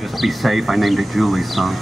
Just be Safe, I named it Julie's song.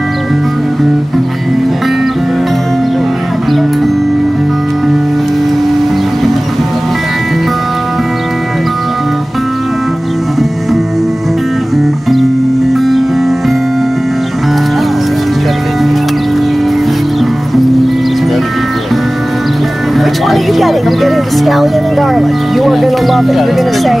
Which one are you getting? I'm getting the scallion and garlic. You are gonna love it. You're gonna say,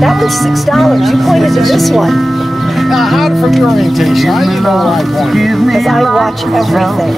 that one's six dollars. You pointed to this one. Now, how from your orientation, how do you know where I pointed? Because I watch everything.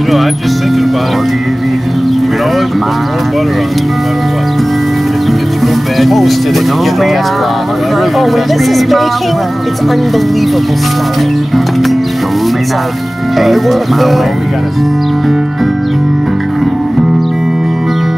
You know, I'm just thinking about it. You can always put more butter on it, no matter what. If it gets real bad, Toast it and you get the ass problem. Oh, when this is baking, it's unbelievable smelling. Told It's not like, to I change my way.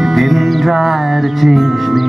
You didn't try to change me.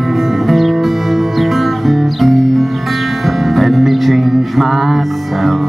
But let me change myself.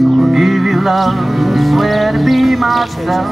So I'll give you love, swear to be myself.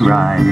Right.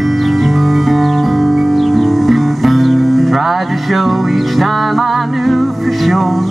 Tried to show each time I knew for sure.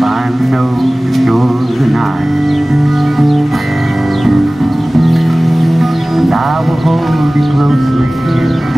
Finally know for sure tonight. And I will hold you closely